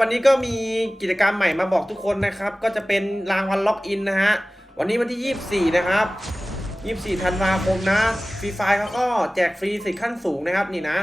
วันนี้ก็มีกิจกรรมใหม่มาบอกทุกคนนะครับ ก็จะเป็นรางวัลล็อกอินนะฮะ วันนี้วันที่ 24 นะครับ 24 ธันวาคมนะฟรีไฟเขาก็แจกฟรีสิทธิ์ขั้นสูงนะครับนี่นะ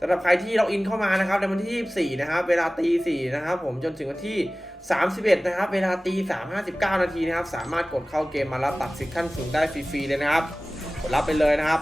สำหรับใครที่ล็อกอินเข้ามานะครับในวันที่ 24 นะครับ เวลาตี 4 นะครับ ผมจนถึงวันที่ 31 นะครับ เวลาตี3 59 นาทีนะครับ สามารถกดเข้าเกมมารับตัดสิทธิ์ขั้นสูงได้ฟรีๆเลยนะครับ กดรับไปเลยนะครับ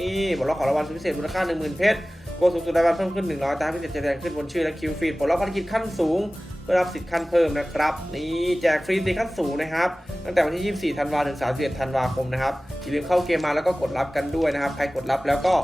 นี่บทล็อกของรางวัลสุดพิเศษมูลค่า 10,000 เพชร โกสูงสุดรายวันเพิ่มขึ้น 100 ตามพิเศษจะแดงขึ้นบนชื่อและคิวฟีดผลลัพธ์ภารกิจขั้นสูงก็รับสิทธิ์ขั้นเพิ่มนะครับ นี่แจกฟรีสิทธิ์ขั้นสูงนะครับ ตั้งแต่วันที่ 24 ธันวาถึง 31 ธันวาคมนะครับอย่าลืมเข้าเกมมาแล้วก็กดรับกันด้วยนะครับ ใครกดรับแล้วก็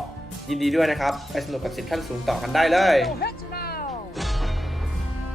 ยินดีด้วยนะครับ ไปสนุกกับสิทธิ์ขั้นสูงต่อกันได้เลย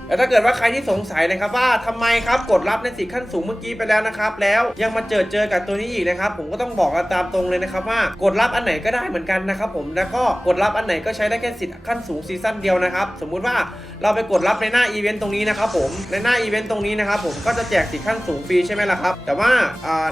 แล้วถ้าเกิดว่าใครที่สงสัยนะครับว่าทำไมครับกดรับในสิทธิ์ขั้นสูงเมื่อกี้ไปแล้วนะครับ แล้วยังมาเจอเจอกับตัวนี้อีกนะครับ ผมก็ต้องบอกกันตามตรงเลยนะครับว่ากดรับอันไหนก็ได้เหมือนกันนะครับผมแล้วก็กดรับอันไหนก็ใช้ได้แค่สิทธิ์ขั้นสูงซีซั่นเดียวนะครับสมมุติว่าเราไปกดรับในหน้าอีเวนต์ตรงนี้นะครับผมในหน้าอีเวนต์ตรงนี้นะครับผมก็จะแจกสิทธิ์ขั้นสูงฟรีใช่ไหมล่ะครับแต่ว่า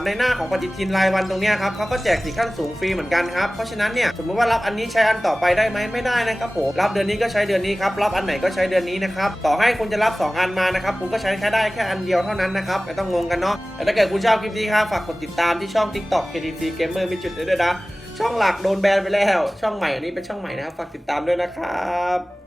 ในหน้าของปฏิทินรายวันตรงนี้ครับเขาก็แจกสิทธิ์ขั้นสูงฟรีเหมือนกันครับเพราะฉะนั้นเนี่ยสมมติว่ารับอันนี้ใช้อันต่อไปได้ไหมไม่ได้นะครับผมรับเดือนนี้ก็ใช้เดือนนี้ครับรับอันไหนก็ใช้เดือนนี้นะครับต่อให้คุณจะรับ2อันมานะครับคุณก็ใช้แค่ได้แค่อันเดียวเท่านั้นนะครับไม่ต้องงงกันเนาะแต่ถ้าเกิดคุณชอบคลิปนี้ครับฝากกดติดตามที่ช่อง TikTok KTC Gamer มีจุดด้วยนะ ช่องหลักโดนแบนไปแล้ว ช่องใหม่อันนี้เป็นช่องใหม่นะครับฝากติดตามด้วยนะครับ